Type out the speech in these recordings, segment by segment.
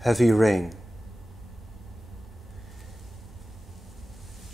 Heavy Rain.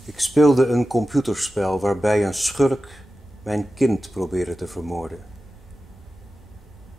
Ik speelde een computerspel waarbij een schurk mijn kind probeerde te vermoorden.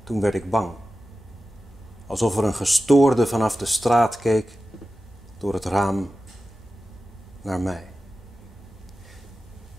Toen werd ik bang. Alsof er een gestoorde vanaf de straat keek door het raam naar mij.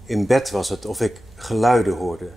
In bed was het of ik geluiden hoorde.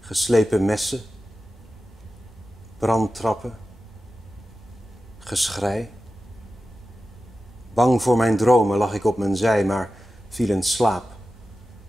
Geslepen messen, brandtrappen, geschrei. Bang voor mijn dromen lag ik op mijn zij, maar viel in slaap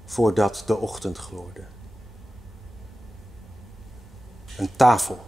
voordat de ochtend gloorde. Een tafel,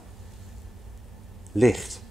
licht.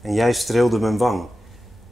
En jij streelde mijn wang.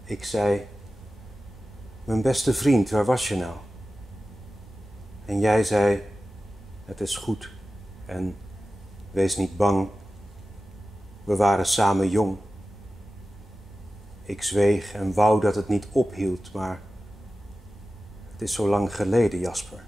Ik zei, mijn beste vriend, waar was je nou? En jij zei, het is goed en wees niet bang, we waren samen jong. Ik zweeg en wou dat het niet ophield, maar het is zo lang geleden, Jasper.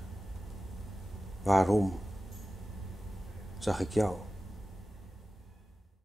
Waarom zag ik jou?